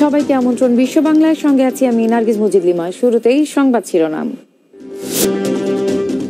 সবাইকে আমন্ত্রণ। বিশ্ব বাংলার সঙ্গে আছি আমি নার্গিস মুজিদলিমা শুরুতেই সংবাদ শিরোনাম।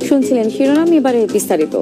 শুনছিলেন শিরোনাম, এবারে বিস্তারিত।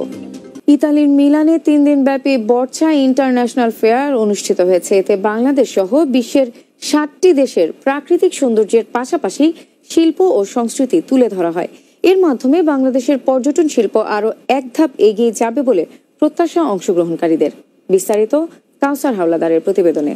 ইতালির মিলানে তিন দিন ব্যাপী বর্চা ইন্টারন্যাশনাল ফেয়ার অনুষ্ঠিত হয়েছে। এতে বাংলাদেশ সহ বিশ্বের ষাটটি দেশের প্রাকৃতিক সৌন্দর্যের পাশাপাশি শিল্প ও সংস্কৃতি তুলে ধরা হয়। এর মাধ্যমে বাংলাদেশের পর্যটন শিল্প আরও এক ধাপ এগিয়ে যাবে বলে প্রত্যাশা অংশগ্রহণকারীদের। বিস্তারিত কাউসার হাওলাদারের প্রতিবেদনে।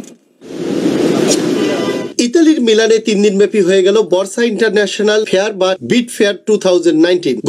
ইতালির মিলানে তিন দিনব্যাপী হয়ে গেল বর্ষা ইন্টারন্যাশনাল ফেয়ার বা বিট ফেয়ার টু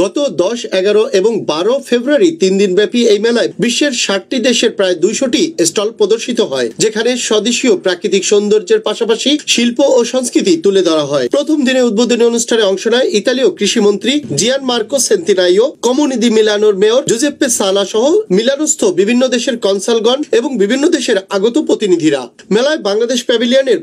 গত দশ, এগারো এবং বারো ফেব্রুয়ারি তিন দিনব্যাপী এই মেলায় বিশ্বের ষাটটি দেশের প্রায় দুইশোটি স্টল প্রদর্শিত হয়, যেখানে স্বদেশীয় প্রাকৃতিক সৌন্দর্যের পাশাপাশি শিল্প ও সংস্কৃতি তুলে ধরা হয়। প্রথম দিনে উদ্বোধনী অনুষ্ঠানে অংশ নেয় ইতালীয় কৃষিমন্ত্রী জিয়ান মার্কো সেন্তিনাইও কমিউনিদি মিলানোর মেয়র জোজেপ্পে সালা সহ মিলানস্থ বিভিন্ন দেশের কনসালগণ এবং বিভিন্ন দেশের আগত প্রতিনিধিরা। মেলায় বাংলাদেশ প্যাভিলিয়নের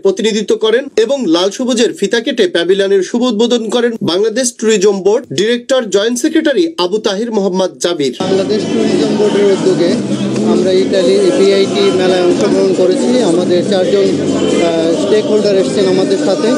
প্রতিনিধিত্ব করেন এবং লাল সবুজের ফিতা কেটে প্যাভিলিয়নের শুভ উদ্বোধন করেন Bangladesh tourism board director joint secretary Abu Tahir Mohammad Jabir. Bangladesh tourism বোর্ডের উদ্যোগে আমরা ইটালি পিআইটি মেলায় অংশগ্রহণ করেছি। আমাদের চারজন স্টেক হোল্ডার এসছেন আমাদের সাথে।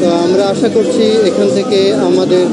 তো আমরা আশা করছি এখান থেকে আমাদের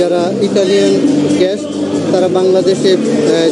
যারা ইটালিয়ান গেস্ট তারা বাংলাদেশে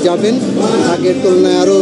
যাবেন। আগের তুলনায় আরও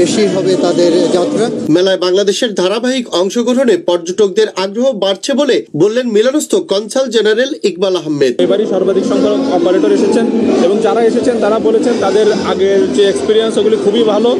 বেশি হবে তাদের যাত্রা। মেলায় বাংলাদেশের ধারাবাহিক অংশগ্রহণে পর্যটকদের আগ্রহ বাড়ছে বলে বললেন মিলানস্থ কনসাল জেনারেল ইকবাল আহমেদ। এবারই সর্বাধিক সংখ্যক অপারেটর এসেছেন এবং যারা এসেছেন তারা বলেছেন তাদের আগের যে এক্সপিরিয়েন্স ওগুলি খুবই ভালো।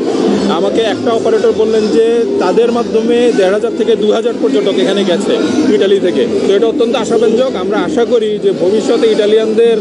আমাকে একটা অপারেটর বললেন যে তাদের মাধ্যমে দেড় হাজার থেকে দু হাজার পর্যটক এখানে গেছে ইটালি থেকে। তো এটা অত্যন্ত আশাব্যঞ্জক। আমরা আশা করি যে ভবিষ্যতে ইটালিয়ানদের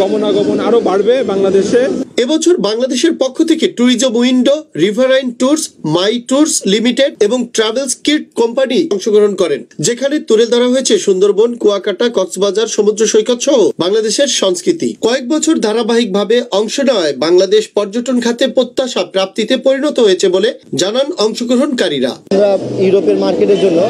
গমনাগমন আরও বাড়বে বাংলাদেশে। এবছর বাংলাদেশের পক্ষ থেকে tourism window riverine tours my tours limited এবং ট্রাভেলস কিট কোম্পানি অংশগ্রহণ করেন যেখানে তুলে ধরা হয়েছে সুন্দরবন কুয়াকাটা কক্সবাজার সমুদ্র সৈকত সহ বাংলাদেশের সংস্কৃতি। কয়েক বছর ধারাবাহিকভাবে অংশ নেওয়ায় বাংলাদেশ পর্যটন খাতে প্রত্যাশা প্রাপ্তিতে পরিণত হয়েছে বলে জানান অংশগ্রহণকারীরা। আমরা ইউরোপের মার্কেটের জন্য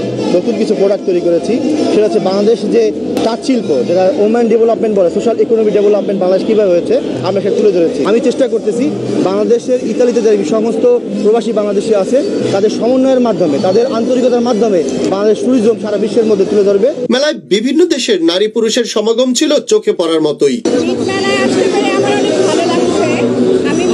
নতুন কিছু প্রোডাক্ট তৈরি করেছি সেটা হচ্ছে বাংলাদেশ যে তাঁত শিল্প যেটা ওম্যান ডেভেলপমেন্ট বলে সোশ্যাল ইকোনমি ডেভেলপমেন্ট বাংলাদেশ কীভাবে হয়েছে আমরা সেটা তুলে ধরেছি। আমি চেষ্টা করতেছি বাংলাদেশের ইতালিতে যে সমস্ত প্রবাসী বাংলাদেশে আছে তাদের সমন্বয়ের মাধ্যমে তাদের আন্তরিকতার মাধ্যমে বাংলাদেশ ট্যুরিজম সারা বিশ্বের মধ্যে তুলে ধরবে। মেলায় বিভিন্ন দেশের নারী পুরুষের সমাগম ছিল চোখে পড়ার মতোই।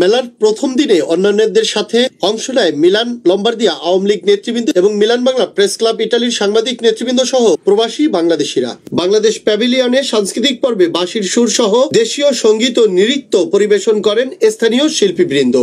মেলার প্রথম দিনে অন্যান্যদের সাথে অংশ নেয় মিলান লম্বার্দিয়া আওয়ামী লীগ নেতৃবৃন্দ এবং মিলান বাংলা প্রেস ক্লাব ইটালির সাংবাদিক নেতৃবৃন্দ সহ প্রবাসী বাংলাদেশিরা। বাংলাদেশ প্যাভিলিয়নে সাংস্কৃতিক পর্বে বাঁশির সুর সহ দেশীয় সংগীত ও নৃত্য পরিবেশন করেন স্থানীয় শিল্পীবৃন্দ।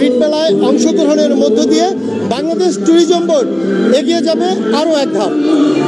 বিট মেলায় অংশগ্রহণের মধ্য দিয়ে বাংলাদেশ ট্যুরিজম বোর্ড এগিয়ে যাবে আরও এক ধাপ।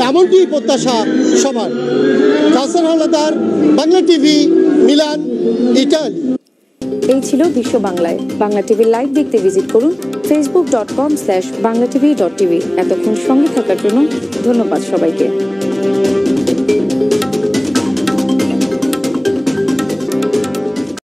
এমনটি প্রত্যাশা সবার। Kasar Howlader Bangla TV, Milan, Italy. এই ছিল বিশ্ব বাংলায়। বাংলা টিভির লাইভ দেখতে ভিজিট করুন Facebook dot com slash Bangla TV dot TV এতক্ষণ সঙ্গে থাকার জন্য ধন্যবাদ সবাইকে।